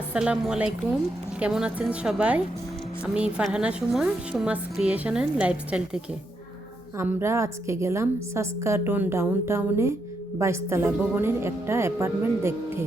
আসসালামু আলাইকুম। কেমন আছেন সবাই? আমি Farhana Suma Suma's creation and lifestyle থেকে। আমরা আজকে গেলাম সাসকাটন ডাউন টাউনে বাইশতলা ভবনের একটা অ্যাপার্টমেন্ট দেখতে।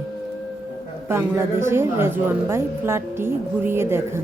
বাংলাদেশের রেজওয়ান বাই ফ্ল্যাটটি ঘুরিয়ে দেখান।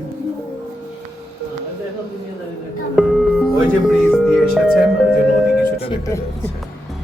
ওই যে ব্রিজ দিয়ে এসেছেন ওই যে নদী কিছুটা দেখা যাচ্ছে।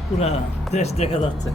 পুরা দেশ দেখা যাচ্ছে।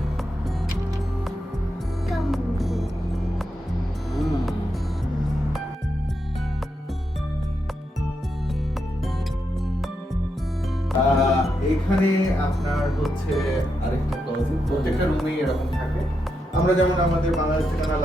এখানে আপনার হচ্ছে আরেকটা ক্লোজেট প্রত্যেকটা রুমেই এরকম থাকে। আমরা যেমন আমাদের বাংলাদেশ ঠিকানা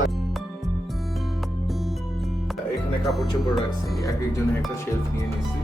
এখানে কাপড় চোপড় রাখছি এক একজনের একটা শেলফ নিয়ে নিছি।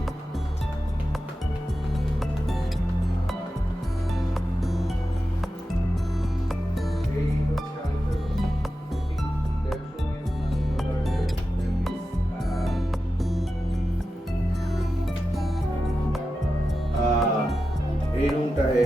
এই রুমটায়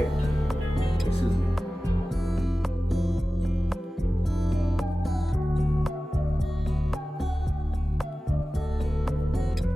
এক্সকিউজ মি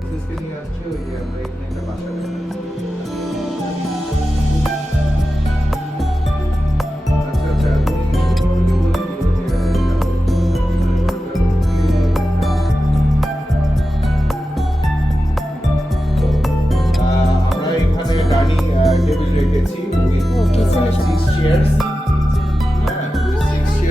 মিসেসকে নিয়ে আসছে ওই যে আমরা এখানে একটা বাসা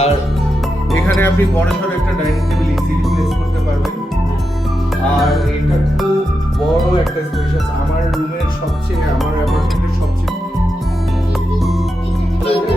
আর এখানে আপনি বড় একটা ডাইনিং টেবিল ইজিলি প্লেস করতে পারবেন। আর এটা বড় একটা আমার রুমের সবচেয়ে, আমার অ্যাপার্টমেন্টের সবচেয়ে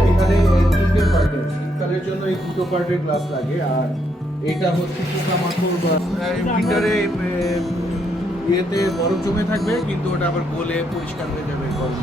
এখানে তিনটে পার্টের শীতকালের জন্য এই দুটো পার্টের গ্লাস লাগে। আর এটা হচ্ছে পোকামাকড় বা ইয়েতে বরফ জমে থাকবে, কিন্তু ওটা আবার গলে পরিষ্কার হয়ে যাবে গরম।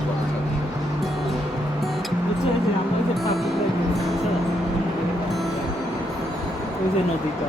নদীটা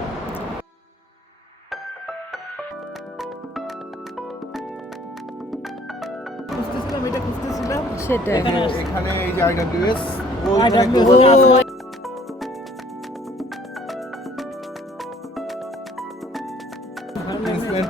খুঁজতেছিলাম এটা খুঁজতেছিলাম সেটা এখানে এখানে- আসছে। এখানে এই যে IWS IWS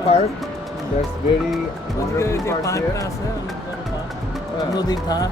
park that's very wonderful park পার্কটা আছে অনেক বড় পার্ক। হ্যাঁ। নদীর ধার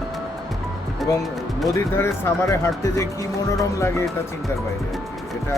এবং নদীর ধারে সামারে হাঁটতে যে কি মনোরম লাগে এটা চিন্তার বাইরে এটা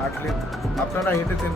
হাঁটলে আপনারা হেঁটেছেন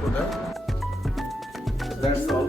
দ্যাটস অল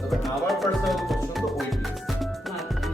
তবে আমার পার্সোনাল পছন্দ ওই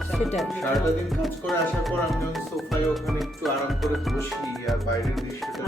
সেটাই। সারাটা দিন কাজ করে আসার পর আমি যখন সোফায় ওখানে একটু আরাম করে বসি আর বাইরের দৃশ্যটা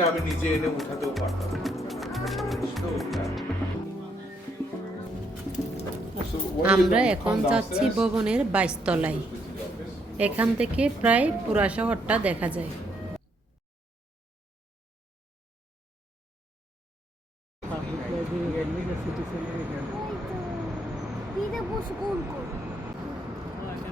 এটা আমি নিজে এনে উঠাতেও পারতাম। আমরা এখন যাচ্ছি. ভবনের বাইশতলায়। এখান থেকে প্রায় পুরা শহরটা দেখা যায়।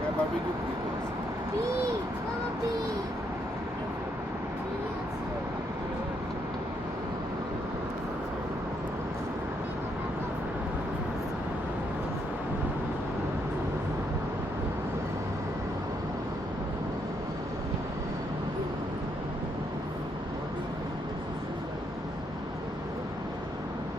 Yeah, barbecue pit আছে। পি বাবা পি Uh, industrial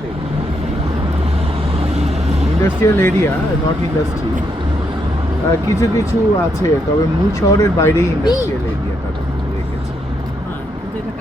area. Industrial area, not industry. Ah, কিছু কিছু আছে তবে মূল শহরের বাইরেই ইন্ডাস্ট্রিয়াল এরিয়া রেখেছে এটা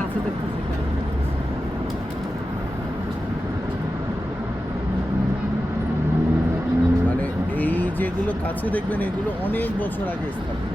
মানে এই যেগুলো কাছে দেখবেন এগুলো অনেক বছর আগে স্থাপিত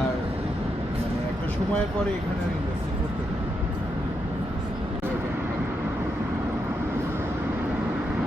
আর মানে একটা সময়ের পরে এখানে ইন্ডাস্ট্রি করতে পারে।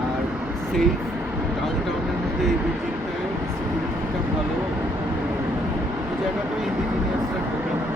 আর সেই ডাউন টাউনের মধ্যে এই বিল্ডিংটায় সিকিউরিটিটা ভালো। এই জায়গাতে ইন্ডিজিনিয়াসরা ঢোকে না।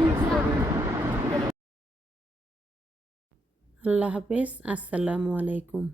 এই আল্লাহ হাফেজ আসসালামু আলাইকুম।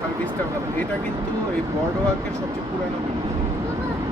সার্ভিসটা ভালো। এটা কিন্তু এই বড় সবচেয়ে পুরানো বিল্ডিং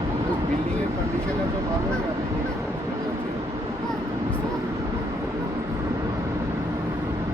কিন্তু বিল্ডিং এর কন্ডিশন এত ভালো যে আপনি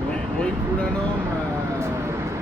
ওই পুরানো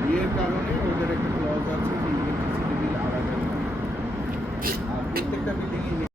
ইয়ের কারণে ওদের একটা ক্লজ আছে